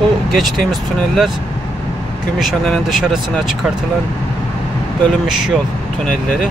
Bu geçtiğimiz tüneller Gümüşhane'nin dışarısına çıkartılan bölünmüş yol tünelleri.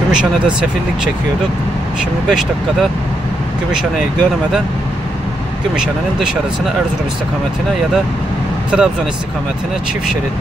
Gümüşhane'de sefillik çekiyorduk. Şimdi 5 dakikada Gümüşhane'yi görmeden Gümüşhane'nin dışarısına Erzurum istikametine ya da Trabzon istikametine çift şerit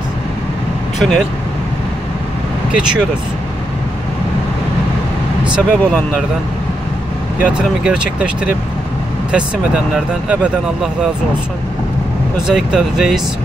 tünel geçiyoruz. Sebep olanlardan yatırımı gerçekleştirip teslim edenlerden ebeden Allah razı olsun. Özellikle reis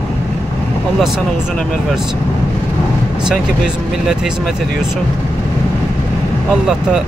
Allah sana uzun ömür versin. Sen ki bizim millete hizmet ediyorsun. Allah da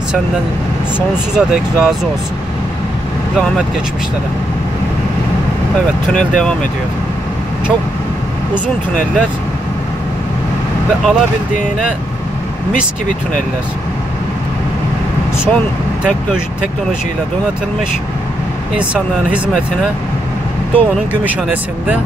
senden sonsuza dek razı olsun. Rahmet geçmişlere. Evet tünel devam ediyor. Çok uzun tüneller ve alabildiğine mis gibi tüneller. Son teknoloji, teknolojiyle donatılmış insanların hizmetine Doğu'nun Gümüşhanesi'nde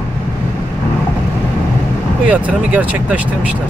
bu yatırımı gerçekleştirmişler.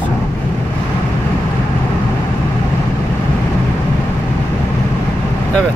Evet.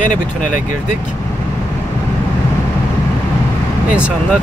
Yeni bir tünele girdik. İnsanlar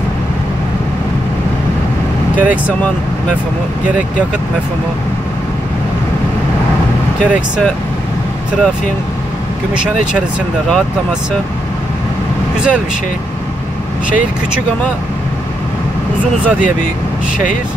gerek zaman mefhumu, gerek yakıt mefhumu, gerekse trafiğin Gümüşhane içerisinde rahatlaması güzel bir şey. Şehir küçük ama uzun uza diye bir şehir.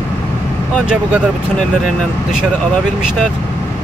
Ancak bu kadar bu tünellerinden dışarı alabilmişler.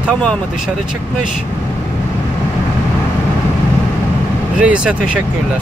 Tamamı dışarı çıkmış. Reise teşekkürler.